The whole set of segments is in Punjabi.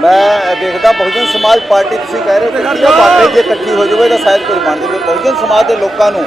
ਮੈਂ ਦੇਖਦਾ ਬਹੁਜਨ ਸਮਾਜ ਪਾਰਟੀ ਤੁਸੀਂ ਕਹਿ ਰਹੇ ਹੋ ਕਿ ਪਾਰਟੀ ਜੇ ਇਕੱਠੀ ਹੋ ਜਾਵੇ ਤਾਂ ਸ਼ਾਇਦ ਕੁਝ ਬਣ ਜਾਵੇ। ਬਹੁਜਨ ਸਮਾਜ ਦੇ ਲੋਕਾਂ ਨੂੰ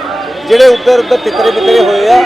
ਜਿਹੜੇ ਉੱਧਰ ਉੱਧਰ ਤਿੱਤਰੇ ਬਿਤਰੇ ਹੋਏ ਆ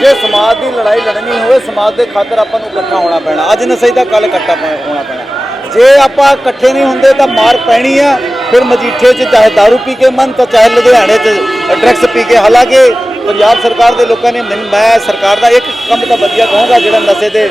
ਜੇ ਸਮਾਜ ਦੀ ਲੜਾਈ ਲੜਨੀ ਹੋਵੇ ਸਮਾਜ ਦੇ ਖਾਤਰ ਆਪਾਂ ਨੂੰ ਇਕੱਠਾ ਹੋਣਾ ਪੈਣਾ। ਅੱਜ ਨਸਈ ਦਾ ਕੱਲ ਇਕੱਠਾ ਹੋਣਾ ਪੈਣਾ। ਜੇ ਆਪਾਂ ਇਕੱਠੇ ਨਹੀਂ ਹੁੰਦੇ ਤਾਂ ਮਾਰ ਪੈਣੀ ਆ। ਫਿਰ ਮਜੀਠੇ 'ਚ ਚਾਹੇ दारू ਪੀ ਕੇ ਮਨ ਤਾਂ ਚਾਹੇ ਲੁਧਿਆਣੇ 'ਚ ਡਰੱਗਸ ਪੀ ਕੇ। ਹਾਲਾਂਕਿ ਪੰਜਾਬ ਸਰਕਾਰ ਦੇ ਲੋਕਾਂ ਨੇ ਮੈਂ ਸਰਕਾਰ ਦਾ ਇੱਕ ਕੰਮ ਤਾਂ ਵਧੀਆ ਕਹੂੰਗਾ ਜਿਹੜਾ ਨਸ਼ੇ ਦੇ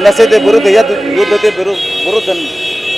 ਨਸ਼ੇ ਦੇ ਵਿਰੁੱਧ ਜਾਂ ਯੁੱਧ ਦੇ ਵਿਰੁੱਧ ਵਿਰੁੱਧ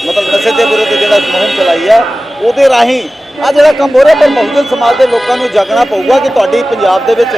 ਮਤਲਬ ਨਸ਼ੇ ਦੇ ਵਿਰੁੱਧ ਜਿਹੜਾ ਮੁਹਿੰਮ ਚਲਾਈ ਆ, ਉਹਦੇ ਰਾਹੀਂ ਆ ਜਿਹੜਾ ਕੰਮ ਹੋ ਰਿਹਾ ਪਰ ਬਹੁਜਨ ਸਮਾਜ ਦੇ ਲੋਕਾਂ ਨੂੰ ਜਾਗਣਾ ਪਊਗਾ ਕਿ ਤੁਹਾਡੀ ਪੰਜਾਬ ਦੇ ਵਿੱਚ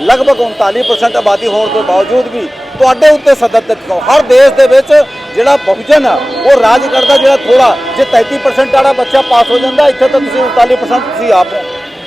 ਲਗਭਗ 39% ਆਬਾਦੀ ਹੋਣ ਤੋਂ ਬਾਵਜੂਦ ਵੀ ਤੁਹਾਡੇ ਉੱਤੇ ਸਦਰ ਤੇ ਹਰ ਦੇਸ਼ ਦੇ ਵਿੱਚ ਜਿਹੜਾ ਬਹੁਜਨ ਆ, ਉਹ ਰਾਜ ਕਰਦਾ ਜਿਹੜਾ ਥੋੜਾ ਜੇ 33% ਵਾਲਾ ਬੱਚਾ ਪਾਸ ਹੋ ਜਾਂਦਾ, ਇੱਥੇ ਤਾਂ ਤੁਸੀਂ 39% ਤੁਸੀਂ ਆਪ ਹੋ।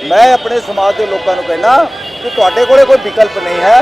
ਮੈਂ ਆਪਣੇ ਸਮਾਜ ਦੇ ਲੋਕਾਂ ਨੂੰ ਕਹਿਣਾ ਕਿ ਤੁਹਾਡੇ ਕੋਲੇ ਕੋਈ ਵਿਕਲਪ ਨਹੀਂ ਹੈ।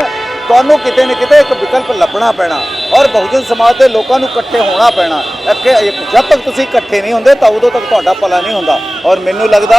ਤੁਹਾਨੂੰ ਕਿਤੇ ਨਾ ਕਿਤੇ ਇੱਕ ਵਿਕਲਪ ਲੱਭਣਾ ਪੈਣਾ ਔਰ ਬਹੁਜਨ ਸਮਾਜ ਦੇ ਲੋਕਾਂ ਨੂੰ ਇਕੱਠੇ ਹੋਣਾ ਪੈਣਾ। ਇੱਥੇ ਜਦ ਤੱਕ ਤੁਸੀਂ ਇਕੱਠੇ ਨਹੀਂ ਹੁੰਦੇ ਤਾਂ ਉਦੋਂ ਤੱਕ ਤੁਹਾਡਾ ਭਲਾ ਨਹੀਂ ਹੁੰਦਾ। ਔਰ ਮੈਨੂੰ ਲੱਗਦਾ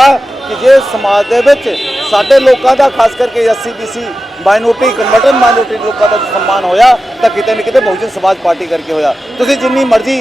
ਕਿ ਜੇ ਸਮਾਜ ਦੇ ਵਿੱਚ ਸਾਡੇ ਲੋਕਾਂ ਦਾ, ਖਾਸ ਕਰਕੇ ਐਸਸੀ ਬੀਸੀ ਮਾਈਨੋਰਟੀ ਕਨਵਰਟਨ ਮਾਈਨੋਰਟੀ ਲੋਕਾਂ ਦਾ ਸਨਮਾਨ ਹੋਇਆ, ਤਾਂ ਕਿਤੇ ਨਾ ਕਿਤੇ ਬਹੁਜਨ ਸਮਾਜ ਪਾਰਟੀ ਕਰਕੇ ਹੋਇਆ। ਤੁਸੀਂ ਜਿੰਨੀ ਮਰਜ਼ੀ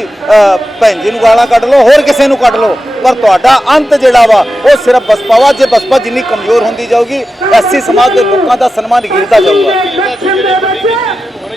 ਭੈਣ ਜੀ ਨੂੰ ਗਾਲਾਂ ਕੱਢ ਲਓ, ਹੋਰ ਕਿਸੇ ਨੂੰ ਕੱਢ ਲਓ, ਪਰ ਤੁਹਾਡਾ ਅੰਤ ਜਿਹੜਾ ਵਾ, ਉਹ ਸਿਰਫ ਬਸਪਾ ਵਾ। ਜੇ ਬਸਪਾ ਜਿੰਨੀ ਕਮਜ਼ੋਰ ਹੁੰਦੀ ਜਾਊਗੀ, ਐਸਸੀ ਸਮਾਜ ਦੇ ਲੋਕਾਂ ਦਾ ਸਨਮਾਨ ਗਿਰਦਾ ਜਾਊਗਾ।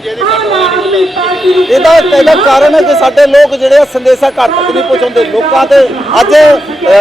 ਇਹਦਾ ਇਹਦਾ ਕਾਰਨ ਹੈ ਕਿ ਸਾਡੇ ਲੋਕ ਜਿਹੜੇ ਆ ਸੰਦੇਸ਼ਾ ਘਰ ਤੱਕ ਨਹੀਂ ਪਹੁੰਚਾਉਂਦੇ। ਲੋਕਾਂ ਦੇ ਅੱਜ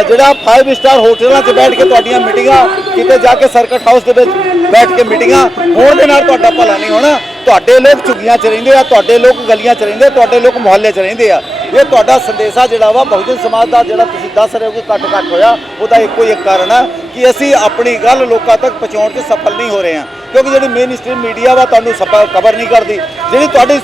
ਜਿਹੜਾ 5 ਸਟਾਰ ਹੋਟਲਾਂ 'ਚ ਬੈਠ ਕੇ ਤੁਹਾਡੀਆਂ ਮੀਟਿੰਗਾਂ ਕਿਤੇ ਜਾ ਕੇ ਸਰਕਟ ਹਾਊਸ ਦੇ ਵਿੱਚ ਬੈਠ ਕੇ ਮੀਟਿੰਗਾਂ ਹੋਣ ਦੇ ਨਾਲ ਤੁਹਾਡਾ ਭਲਾ ਨਹੀਂ ਹੋਣਾ। ਤੁਹਾਡੇ ਲੋਕ ਝੁੱਗੀਆਂ 'ਚ ਰਹਿੰਦੇ ਆ ਤੁਹਾਡੇ ਲੋਕ ਗਲੀਆਂ 'ਚ ਰਹਿੰਦੇ ਆ ਤੁਹਾਡੇ ਲੋਕ ਮੁਹੱਲੇ 'ਚ ਰਹਿੰਦੇ ਆ। ਇਹ ਤੁਹਾਡਾ ਸੰਦੇਸ਼ਾ ਜਿਹੜਾ ਵਾ ਬਹੁਜਨ ਸਮਾਜ ਦਾ ਜਿਹੜਾ ਤੁਸੀਂ ਦੱਸ ਰਹੇ ਹੋ ਕਿ ਘੱਟ ਘੱਟ ਹੋਇਆ ਉਹਦਾ ਇੱਕੋ ਹੀ ਇੱਕ ਕਾਰਨ ਹੈ ਕਿ ਅਸੀਂ ਆਪਣੀ ਗੱਲ ਲੋਕਾਂ ਤੱਕ ਪਹੁੰਚਾਉਣ 'ਚ ਸਫਲ ਨਹੀਂ ਹੋ ਰਹੇ ਹਾਂ। ਕਿਉਂਕਿ ਜਿਹੜੀ ਮੇਨ ਸਟ੍ਰੀਮ ਮੀਡੀਆ ਵਾ ਤੁਹਾਨੂੰ ਸਫਲ ਕਵਰ ਨਹੀਂ ਕਰਦੀ। ਜਿਹੜੀ ਤੁਹਾਡੀ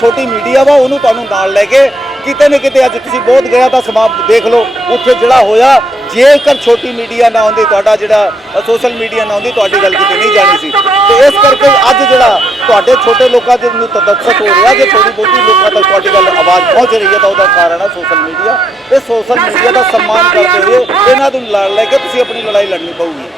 ਛੋਟੀ ਮੀਡੀਆ ਵਾ, ਉਹਨੂੰ ਤੁਹਾਨੂੰ ਨਾਲ ਲੈ ਕੇ ਕਿਤੇ ਨਾ ਕਿਤੇ ਅੱਜ ਤੁਸੀਂ ਬਹੁਤ ਗਿਆ ਤਾਂ ਸਮਾਪ ਦੇਖ ਲਓ, ਉੱਥੇ ਜਿਹੜਾ ਹੋਇਆ, ਜੇਕਰ ਛੋਟੀ ਮੀਡੀਆ ਨਾ ਹੁੰਦੀ ਤੁਹਾਡਾ ਜਿਹੜਾ ਸੋਸ਼ਲ ਮੀਡੀਆ ਨਾ ਹੁੰਦੀ ਤੁਹਾਡੀ ਗੱਲ ਕਿਤੇ ਨਹੀਂ ਜਾਣੀ ਸੀ। ਤੇ ਇਸ ਕਰਕੇ ਅੱਜ ਜਿਹੜਾ ਤੁਹਾਡੇ ਛੋਟੇ ਲੋਕਾਂ ਦੇ ਨੂੰ ਤਦੱਸਤ ਹੋ ਰਿਹਾ, ਜੇ ਥੋੜੀ ਬਹੁਤੀ ਲੋਕਾਂ ਤੱਕ ਤੁਹਾਡੀ ਗੱਲ ਆਵਾਜ਼ ਪਹੁੰਚ ਰਹੀ ਹੈ, ਤਾਂ ਉਹਦਾ ਕਾਰਨ ਹੈ ਸੋਸ਼ਲ ਮੀਡੀਆ ਤੇ ਸੋਸ਼ਲ ਮੀਡੀਆ ਦਾ ਸਨਮਾਨ ਕਰਦੇ ਹੋਏ ਇਹਨਾਂ ਨੂੰ ਲੜ ਲੈ ਕੇ ਤੁਸੀਂ ਆਪਣੀ ਲੜਾਈ ਲੜਨੀ ਪਊਗੀ।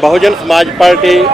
ਬਹੁਜਨ ਸਮਾਜ ਪਾਰਟੀ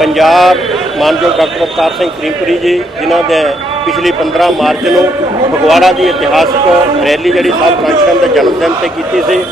ਪੰਜਾਬ ਮਾਨਯੋਗ ਡਾਕਟਰ ਅਵਤਾਰ ਸਿੰਘ ਕਰੀਮਪੁਰੀ ਜੀ, ਜਿਨ੍ਹਾਂ ਦੇ ਪਿਛਲੀ 15 ਮਾਰਚ ਨੂੰ ਫਗਵਾੜਾ ਦੀ ਇਤਿਹਾਸਕ ਰੈਲੀ ਜਿਹੜੀ ਸਾਹਿਬ ਕਾਂਸ਼ਰਨ ਦੇ ਜਨਮ ਦਿਨ ਤੇ ਕੀਤੀ ਸੀ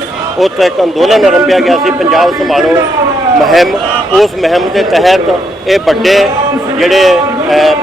ਉੱਥੇ ਇੱਕ ਅੰਦੋਲਨ ਆਰੰਭਿਆ ਗਿਆ ਸੀ, ਪੰਜਾਬ ਸੰਭਾਲੋ ਮੁਹਿੰਮ। ਉਸ ਮੁਹਿੰਮ ਦੇ ਤਹਿਤ ਇਹ ਵੱਡੇ ਜਿਹੜੇ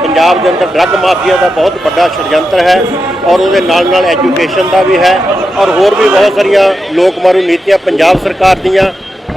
ਪੰਜਾਬ ਦੇ ਅੰਦਰ ਡਰੱਗ ਮਾਫੀਆ ਦਾ ਬਹੁਤ ਵੱਡਾ ਸ਼ੜਯੰਤਰ ਹੈ ਔਰ ਉਹਦੇ ਨਾਲ ਨਾਲ ਐਜੂਕੇਸ਼ਨ ਦਾ ਵੀ ਹੈ ਔਰ ਹੋਰ ਵੀ ਬਹੁਤ ਸਾਰੀਆਂ ਲੋਕ ਮਾਰੂ ਨੀਤੀਆਂ ਪੰਜਾਬ ਸਰਕਾਰ ਦੀਆਂ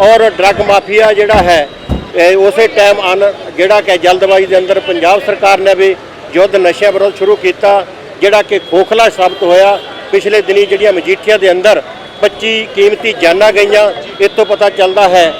ਔਰ ਡਰੱਗ ਮਾਫੀਆ ਜਿਹੜਾ ਹੈ ਉਸੇ ਟਾਈਮ ਅਨ ਜਿਹੜਾ ਕਿ ਜਲਦਬਾਜ਼ੀ ਦੇ ਅੰਦਰ ਪੰਜਾਬ ਸਰਕਾਰ ਨੇ ਵੀ ਯੁੱਧ ਨਸ਼ਿਆਂ ਵਿਰੁੱਧ ਸ਼ੁਰੂ ਕੀਤਾ, ਜਿਹੜਾ ਕਿ ਖੋਖਲਾ ਸਾਬਤ ਹੋਇਆ। ਪਿਛਲੇ ਦਿਨੀ ਜਿਹੜੀਆਂ ਮਜੀਠੀਆ ਦੇ ਅੰਦਰ 25 ਕੀਮਤੀ ਜਾਨਾਂ ਗਈਆਂ ਇਸ ਪਤਾ ਚੱਲਦਾ ਹੈ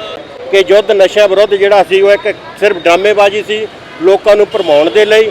ਕਿ ਯੁੱਧ ਨਸ਼ਿਆਂ ਵਿਰੁੱਧ ਜਿਹੜਾ ਸੀ, ਉਹ ਇੱਕ ਸਿਰਫ ਡਰਾਮੇਬਾਜ਼ੀ ਸੀ ਲੋਕਾਂ ਨੂੰ ਭਰਮਾਉਣ ਦੇ ਲਈ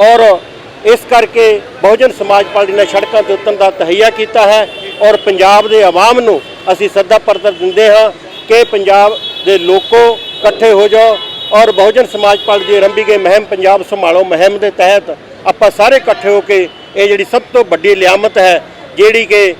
ਔਰ ਇਸ ਕਰਕੇ ਬਹੁਜਨ ਸਮਾਜ ਪਾਰਟੀ ਨੇ ਸੜਕਾਂ ਤੇ ਉਤਰਨ ਦਾ ਤਹਈਆ ਕੀਤਾ ਹੈ ਔਰ ਪੰਜਾਬ ਦੇ ਆਵਾਮ ਨੂੰ ਅਸੀਂ ਸੱਦਾ ਪੱਤਰ ਦਿੰਦੇ ਹਾਂ ਕਿ ਪੰਜਾਬ ਦੇ ਲੋਕੋ ਇਕੱਠੇ ਹੋ ਜਾਓ ਔਰ ਬਹੁਜਨ ਸਮਾਜ ਪਾਰਟੀ ਦੀ ਆਰੰਭੀ ਗਈ ਮੁਹਿੰਮ ਪੰਜਾਬ ਸੰਭਾਲੋ ਮੁਹਿੰਮ ਦੇ ਤਹਿਤ ਆਪਾਂ ਸਾਰੇ ਇਕੱਠੇ ਹੋ ਕੇ ਇਹ ਜਿਹੜੀ ਸਭ ਤੋਂ ਵੱਡੀ ਲਿਆਮਤ ਹੈ ਜਿਹੜੀ ਕਿ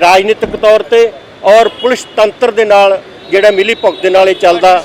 ਰਾਜਨੀਤਿਕ ਤੌਰ ਤੇ ਔਰ ਪੁਲਿਸ ਤੰਤਰ ਦੇ ਨਾਲ ਜਿਹੜਾ ਮਿਲੀ ਭੁਗਤ ਦੇ ਨਾਲ ਇਹ ਚੱਲਦਾ।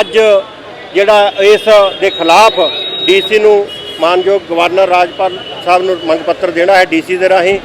ਅੱਜ ਜਿਹੜਾ ਇਸ ਦੇ ਖਿਲਾਫ ਡੀਸੀ ਨੂੰ ਮਾਨਯੋਗ ਗਵਰਨਰ ਰਾਜਪਾਲ ਸਾਹਿਬ ਨੂੰ ਮੰਗ ਪੱਤਰ ਦੇਣਾ ਹੈ ਡੀਸੀ ਦੇ ਰਾਹੀਂ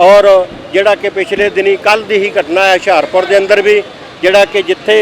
ਔਰ ਜਿਹੜਾ ਕਿ ਪਿਛਲੇ ਦਿਨੀ ਕੱਲ ਦੀ ਹੀ ਘਟਨਾ ਹੈ ਹੁਸ਼ਿਆਰਪੁਰ ਦੇ ਅੰਦਰ ਵੀ ਜਿਹੜਾ ਕਿ ਜਿੱਥੇ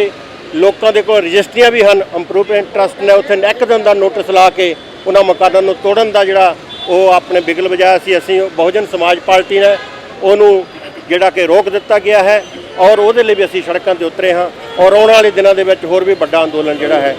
ਲੋਕਾਂ ਦੇ ਕੋਲ ਰਜਿਸਟਰੀਆਂ ਵੀ ਹਨ ਇੰਪਰੂਵਮੈਂਟ ਟਰਸਟ ਨੇ ਉੱਥੇ ਇੱਕ ਦਿਨ ਦਾ ਨੋਟਿਸ ਲਾ ਕੇ ਉਹਨਾਂ ਮਕਾਨਾਂ ਨੂੰ ਤੋੜਨ ਦਾ ਜਿਹੜਾ ਉਹ ਆਪਣੇ ਬਿਗਲ ਵਜਾਇਆ ਸੀ। ਅਸੀਂ ਬਹੁਜਨ ਸਮਾਜ ਪਾਰਟੀ ਨੇ ਉਹਨੂੰ ਜਿਹੜਾ ਕਿ ਰੋਕ ਦਿੱਤਾ ਗਿਆ ਹੈ ਔਰ ਉਹਦੇ ਲਈ ਵੀ ਅਸੀਂ ਸੜਕਾਂ ਤੇ ਉਤਰੇ ਹਾਂ ਔਰ ਆਉਣ ਵਾਲੇ ਦਿਨਾਂ ਦੇ ਵਿੱਚ ਹੋਰ ਵੀ ਵੱਡਾ ਅੰਦੋਲਨ ਜਿਹੜਾ ਹੈ